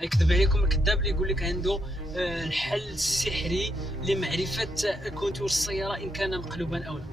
يكذب عليكم الكذاب اللي يقول لك عنده آه، الحل السحري لمعرفة compteur السيارة إن كان مقلوبا أو لا.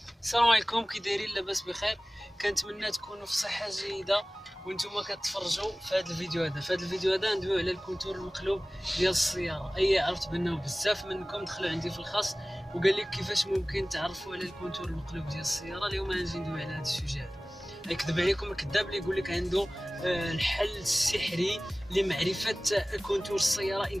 السلام عليكم كي دايرين لاباس بخير. كنتمنى تكونوا في صحة جيدة وأنتم كتفرجوا في هذا الفيديو هذا. في هذا الفيديو هذا ندويو على ال compteur المقلوب ديال السيارة. أي عرفت بأنه بزاف منكم دخلوا عندي في الخاص وقال لك كيفاش ممكن تعرفوا على ال compteur المقلوب ديال السيارة. اليوم غنجي ندوي على هذا ال sujet هذا. يكذب عليكم الكذاب اللي يقول لك عنده آه، الحل السحري لمعرفة compteur السيارة إن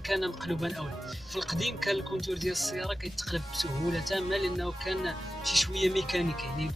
كان مقلوبا أو لا. في القديم كان ال compteur ديال السيارة كيتقلب بسهولة تامة لأنه كان شي شوية ميكانيكي يعني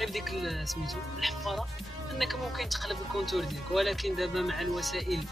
بديك سميتو الحفارة أنك ممكن تقلب ال compteur ديالك ولكن دابا مع الوسائل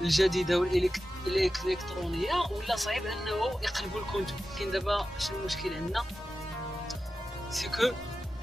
الجديدة والالكترونيه ولا صعيب أنه يقلبوا ال compteur. كاين دابا شنو المشكل عندنا؟ c'est que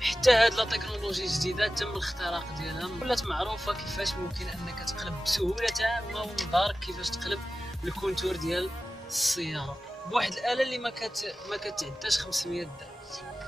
حتى هاد la technologie جديدة تم الاختراق ديالها ولات معروفة كيفاش ممكن أنك تقلب بسهولة تامه ومن دارك كيفاش تقلب ال compteur ديال السيارة. بواحد الآلة اللي ما كت ما كتعداش 500 درهم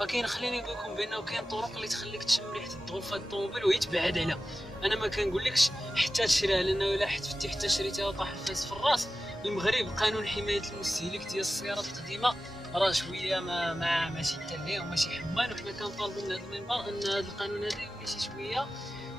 ولكن خليني نقول لكم بأنه كاين طرق اللي تخليك تشم ريحة الدغل الطوموبيل وهي تبعد عليها. أنا ما كنقولكش حتى تشريها لأنه إلا حتفتي حتى شريتها وطاح الفاس في الرأس. المغرب قانون حماية المستهلك ديال السيارات القديمة راه شوية ما ما ماشي تالي وماشي حمان وحنا كنطالبوا من هذا المنبر أن هذا القانون هذا يولي شي شوية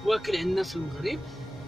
واكل عندنا في المغرب.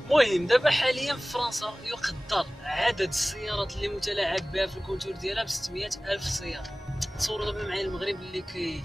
المهم دابا حاليا في فرنسا يقدر عدد السيارات اللي متلاعب بها في الكونتور ديالها ب 600 ألف سيارة. تصوروا دابا معايا المغرب اللي كي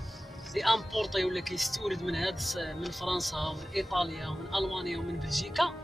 لي امبورطي ولا كيستورد من هاد من فرنسا ومن إيطاليا ومن ألمانيا ومن بلجيكا.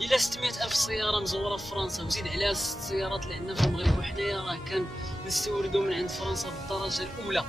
إلى 600 ألف سيارة مزورة في فرنسا وزيد عليها ست سيارات اللي عندنا في المغرب. وحنايا راه كان نستوردوا من عند فرنسا بالدرجة الأولى.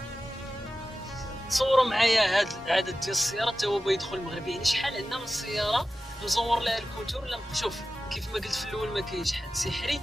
تصوروا معايا هاد العدد ديال السيارات هو بيدخل المغرب. يعني شحال عندنا من السياره مزور لها ال compteur ولا شوف كيف ما قلت في الأول ما كاينش حل سحري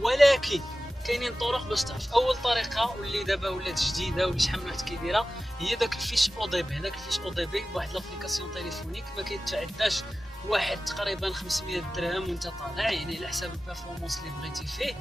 ولكن كاينين طرق باش تعرف أول طريقة واللي دابا ولات جديدة واللي شحال من واحد كيديرها هي داك ال fiche OBD. هذاك ال fiche OBD بواحد l'application téléphonique ما كيتعداش واحد تقريبا 500 درهم وأنت طالع يعني على حساب ال performance اللي بغيتي فيه.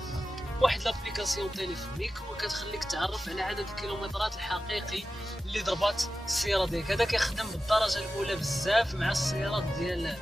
واحد l'application téléphonique وكتخليك تعرف على عدد الكيلومترات الحقيقي اللي ضربات السيارة ديالك. هذا كيخدم بالدرجة الأولى بزاف مع السيارات ديال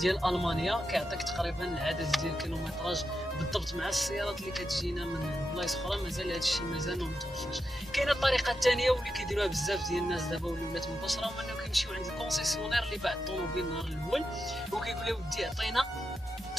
ديال ألمانيا كيعطيك تقريبا العدد ديال ال kilométrage بالضبط مع السيارات اللي كتجينا من بلايص أخرى مازال هذا الشيء مازال ما متوفرش كاينة الطريقة الثانية واللي كيديروها بزاف ديال الناس دابا واللي ولات منتشره هو إنه كيمشيو عند ال concessionnaire اللي باع الطوموبيل النهار الأول وكيقول له ودي عطينا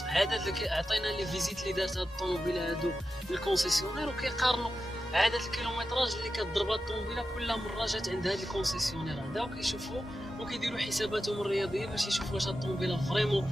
عدد عطينا les visites اللي دارت هاد الطوموبيل هادو لل concessionnaire وكيقارنوا. عدد ال kilométrage اللي كتضربها الطوموبيله كل مره جات عند هاد ال concessionnaire. هذا وكيشوفوا وكيديروا حساباتهم الرياضيه باش يشوفوا واش الطوموبيلة vraiment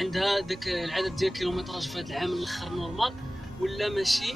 عندها داك العدد ديال ال kilométrage في هذا العام الأخر normal ولا ماشي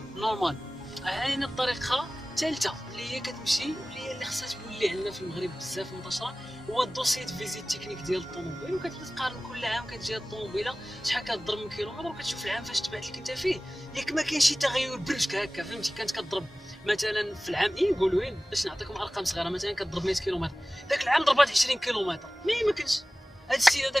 normal. كاينة الطريقة الثالثه اللي هي كتمشي واللي هي اللي خصها تولي عندنا في المغرب بزاف منتشرة هو ال dossier visite technique ديال الطوموبيل. وكتبدا تقارن كل عام كتجي الطوموبيلة شحال كتضرب من كيلومتر وكتشوف العام فاش تباعت لك انت فيه. ياك ما كاين شي تغير brusque هكا فهمتي؟ كانت كتضرب مثلا في العام إيه نقولوا وين باش نعطيكم أرقام صغيرة. مثلا كتضرب 100 كيلومتر. ذاك العام ضربات 20 كيلومتر. mais ما كانش هذا السيد هذا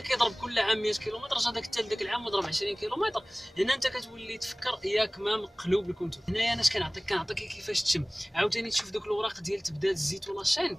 كيضرب كل عام 100 كيلومتر داك حتى ذاك العام وضرب 20 كيلومتر هنا انت كتولي تفكر ياك ما مقلوب ال compteur هنايا أنا اش كنعطيك كنعطيك كيفاش تشم. عاوتاني تشوف دوك الاوراق ديال تبدال الزيت ولا ال chaîne.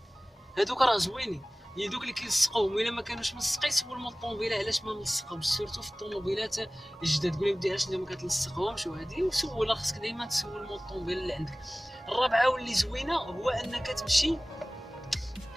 هذوك راه زوينين. هي دوك اللي كيلصقوهم. الا ما كانوش ملصقين سول من الطوموبيله علاش ما ملصقهمش؟ surtout في الطوموبيلات الجداد قول ودي علاش انت ما كتلصقهمش وهادي؟ وسول خاصك ديما تسول الطوموبيله اللي عندك. الرابعة واللي زوينة هو أنك تمشي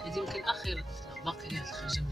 هذه يمكن أخيرا. باقي لي الخرجة.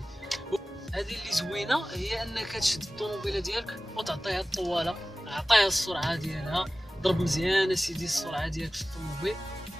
هذه اللي زوينة هي أنك تشد الطوموبيلة ديالك وتعطيها الطوالة. عطيها السرعة ديالها ضرب مزيان أسيدي السرعة ديالك في الطوموبيل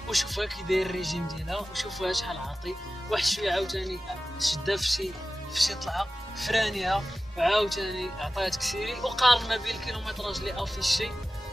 وشوفها كي داير الريجيم ديالها وشوفها شحال عاطي. واحد شوية عاوتاني شدها في شي في شي طلعة فرانيها وعاوتاني عطيها تكسيري وقارن ما بين ال kilométrage اللي affiché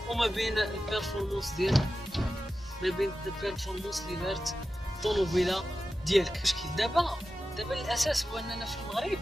وما بين ال performance ديال ما بين ال performance اللي دارت الطوموبيلة ديالك. مشكل دابا دابا الأساس هو أننا في المغرب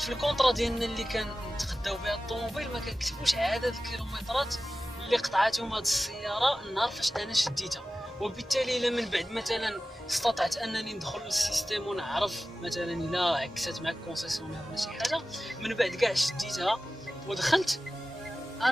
في ال contrat ديالنا اللي كنتغداو بها الطوموبيل ما كنكتبوش عدد الكيلومترات اللي قطعتهم هاد السيارة النهار فاش أنا شديتها. وبالتالي إلا من بعد مثلا استطعت أنني ندخل لل système ونعرف مثلا إلا عكست معك concessionnaire ولا شي حاجة من بعد كاع شديتها ودخلت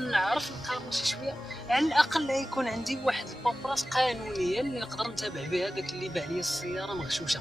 نعرف نقارن شي شوية. على الأقل يكون عندي واحد ال paperasse قانونية اللي نقدر نتابع بها داك اللي باع لي السيارة مغشوشة.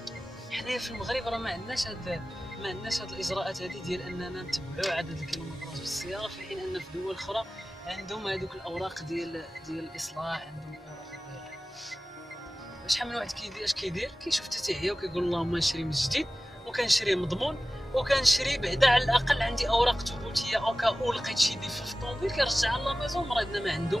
حنايا في المغرب راه ما عندناش هاد ما عندناش هاد الإجراءات هذه ديال أننا نتبعوا عدد الكيلومترات بالسياره في حين أن في دول أخرى عندهم هذوك الأوراق ديال ديال الإصلاح عندهم الأوراق ديال شحال من واحد كيدير اش كيدير؟ كيشوف تتعيا وكيقول اللهم نشري من جديد وكنشري مضمون وكنشري بعدا على الأقل عندي أوراق ثبوتية au cas où لقيت شي défaut في الطوموبيل كيرجعها la maison مريضنا ما عنده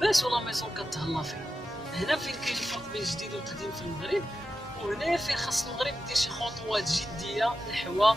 باس و la maison كتهلا فيه هنا فين كاين الفرق بين الجديد والقديم في المغرب؟ وهنا فين خاص المغرب دير شي خطوات جدية نحو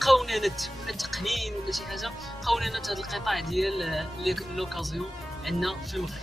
قوننة ولا تقنين ولا شي حاجة قوننة هذا القطاع ديال l'occasion عندنا في المغرب.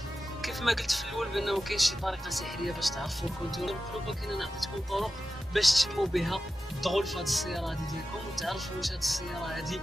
كيف ما قلت في الأول بأنه كاين شي طريقة سحرية باش تعرفوا ال compteur المقلوبه كاين أنا عطيتكم طرق باش تشموا بها الدخول في هذه السيارة هذه ديالكم وتعرفوا واش هذه السيارة هذه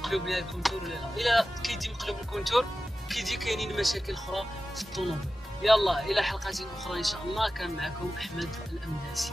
مقلوب لها ال compteur ولا لا. إلا كيدي مقلوب ال compteur كيدي كاينين مشاكل أخرى في الطوموبيل. يلا إلى حلقة أخرى إن شاء الله. كان معكم أحمد الأمداسي.